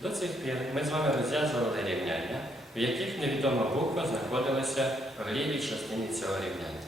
До цих пір ми з вами розв'язували рівняння, в яких невідома буква знаходилася в лівій частині цього рівняння.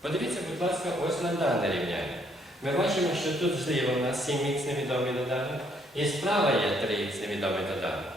Подивіться, будь ласка, ось на дане рівняння. Ми бачимо, що тут зліва у нас 7х невідомий доданок, і справа є 3х невідомий доданок.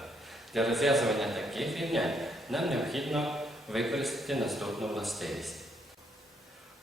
Для розв'язування таких рівнянь нам необхідно використати наступну властивість.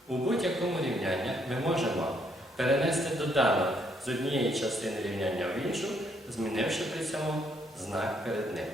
У будь-якому рівнянні ми можемо перенести доданок з однієї частини рівняння в іншу, змінивши при цьому знак перед ним.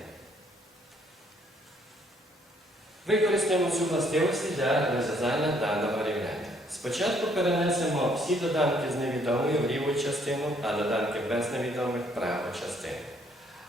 Використаємо цю властивість для розв'язання даного рівняння. Спочатку перенесемо всі доданки з невідомою в ліву частину, а доданки без невідомих в праву частину.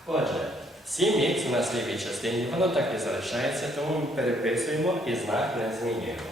Отже, 7х у нас в лівій частині, воно так і залишається, тому ми переписуємо і знак не змінюємо.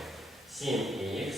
7х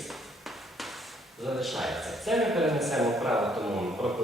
залишається. Це ми перенесемо вправо, тому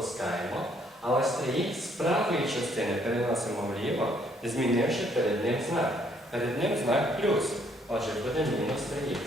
ми пропускаємо. А ось 3х з правої частини переносимо вліво, змінивши перед ним знак. Перед ним знак плюс. Отже, буде мінус 3х.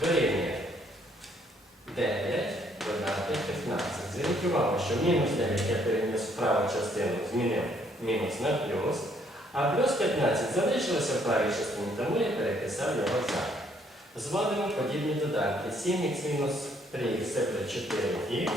Дорівнює 9 додати 15. Зверніть що мінус 9 я переніс в праву частину, змінив мінус на плюс, а плюс 15 залишилося в правій частині, тому я переписав його знак. Зводимо подібні доданки. 7х мінус 3х це буде 4х,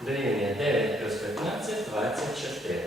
дорівнює 9 плюс 15 24.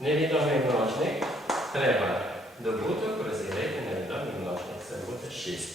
Невідомий множник треба добуток розділити невідомий множник. Це буде 6.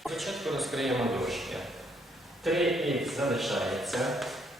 Спочатку розкриємо дужки. 3х залишається.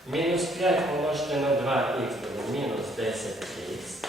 Мінус 5 помножити на 2х буде мінус 10х.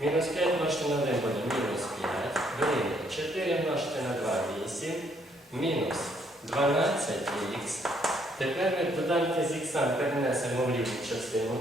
Мінус 5 множити на 1 буде мінус 5. Дорівнює 4 множити на 2 8. Мінус 12х. Тепер ми доданки з х перенесемо в ліву частину.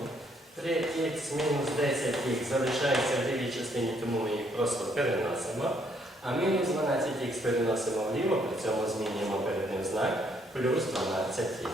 3х мінус 10х залишається в лівій частині, тому ми їх просто переносимо. А мінус 12х переносимо вліво, при цьому змінюємо перед ним знак плюс 12х.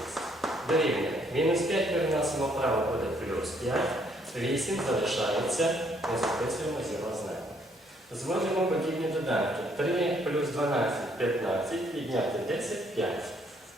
Дорівнює. Мінус 5 переносимо вправо, буде плюс 5. 8 залишається, ми записуємо з його знаком. Зводимо подібні доданки. 3 плюс 12 15, підняти 10 5.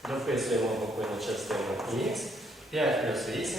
Дописуємо буквально частину х. 5 плюс 8 13.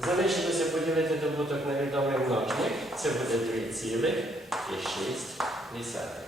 Залишилося поділити добуток на відомий множник. Це буде 2,6.